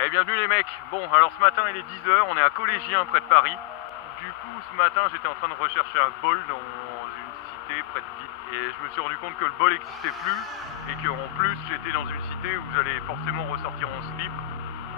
Eh bienvenue les mecs Bon alors ce matin il est 10h, on est à Collégien près de Paris. Du coup ce matin j'étais en train de rechercher un bol dans une cité près de Ville. Et je me suis rendu compte que le bol n'existait plus et qu'en plus j'étais dans une cité où j'allais forcément ressortir en slip.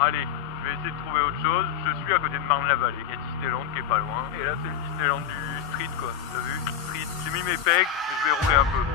Allez, je vais essayer de trouver autre chose. Je suis à côté de Marne-la-Vallée. Il y Disneyland qui est pas loin. Et là c'est le Disneyland du street quoi. T'as vu? Street. J'ai mis mes pegs et je vais rouler un peu.